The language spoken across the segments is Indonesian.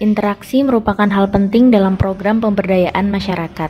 Interaksi merupakan hal penting dalam program pemberdayaan masyarakat.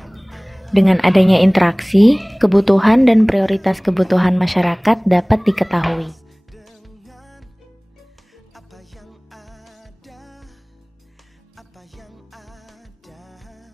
Dengan adanya interaksi, kebutuhan dan prioritas kebutuhan masyarakat dapat diketahui.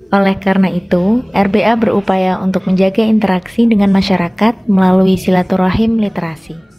Oleh karena itu, RBA berupaya untuk menjaga interaksi dengan masyarakat melalui silaturahim literasi.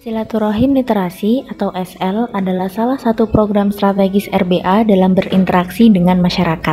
Silaturahim Literasi atau SL adalah salah satu program strategis RBA dalam berinteraksi dengan masyarakat.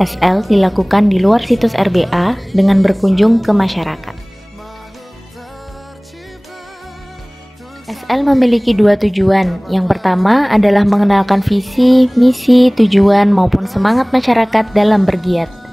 SL dilakukan di luar situs RBA dengan berkunjung ke masyarakat. SL memiliki dua tujuan. Yang pertama adalah mengenalkan visi, misi, tujuan, maupun semangat masyarakat dalam bergiat.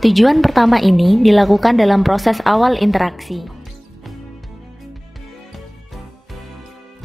Tujuan pertama ini dilakukan dalam proses awal interaksi.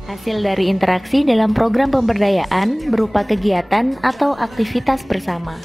Hasil dari interaksi dalam program pemberdayaan berupa kegiatan atau aktivitas bersama.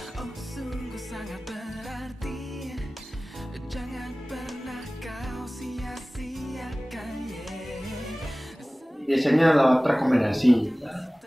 Biasanya lewat rekomendasi,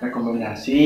rekomendasi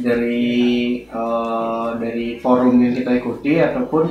dari uh, dari forum yang kita ikuti ataupun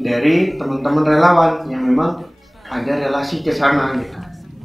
dari teman-teman relawan yang memang ada relasi ke sana gitu.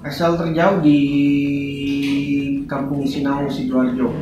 Asal terjauh di Kampung Sinau Sidoarjo.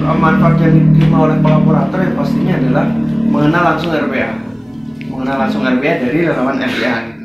Manfaat yang diterima oleh kolaborator yang pastinya adalah mengenal langsung RPA, mengenal langsung RPA dari relawan RPA.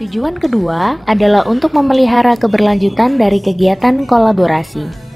Tujuan kedua adalah untuk memelihara keberlanjutan dari kegiatan kolaborasi.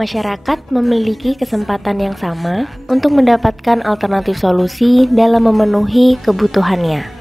masyarakat memiliki kesempatan yang sama untuk mendapatkan alternatif solusi dalam memenuhi kebutuhannya.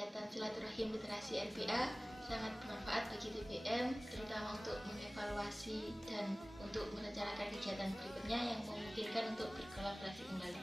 Kegiatan silaturahim literasi RPA sangat bermanfaat bagi TPM, terutama untuk mengevaluasi dan untuk merencanakan kegiatan berikutnya yang memungkinkan untuk berkolaborasi kembali.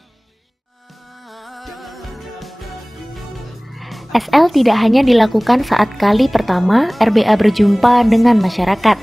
SL tidak hanya dilakukan saat kali pertama RBA berjumpa dengan masyarakat,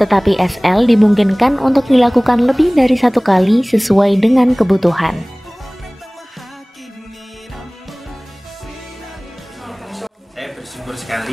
tetapi SL dimungkinkan untuk dilakukan lebih dari satu kali sesuai dengan kebutuhan.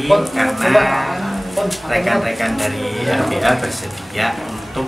Sekali karena rekan-rekan dari RBA bersedia untuk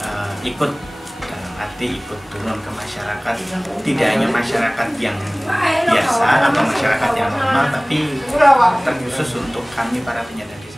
uh, ikut nanti ikut turun ke masyarakat. Tidak hanya masyarakat yang biasa atau masyarakat yang normal tapi terkhusus untuk kami para penyandang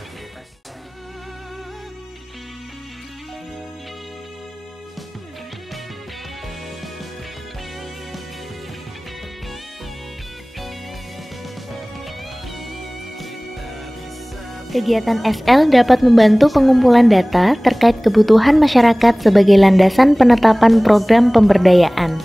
Kegiatan SL dapat membantu pengumpulan data terkait kebutuhan masyarakat sebagai landasan penetapan program pemberdayaan.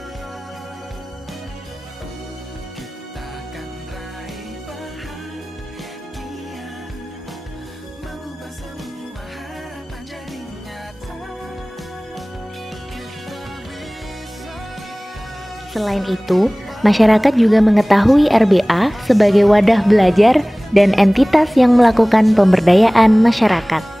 Selain itu, masyarakat juga mengetahui RBA sebagai wadah belajar dan entitas yang melakukan pemberdayaan masyarakat.